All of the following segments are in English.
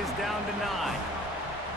is down to nine.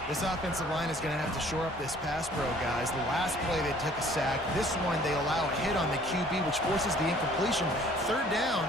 This offensive line is going to have to shore up this pass pro, guys. The last play they took a sack. This one they allow a hit on the QB, which forces the incompletion. Third down,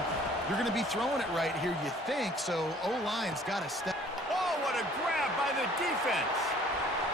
you're going to be throwing it right here, you think. So O-line's got to step. Oh, what a grab by the defense.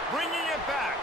Bringing it back.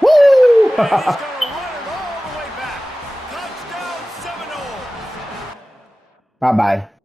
Woo! And he's going to run it all the way back. Touchdown Seminoles. Bye-bye.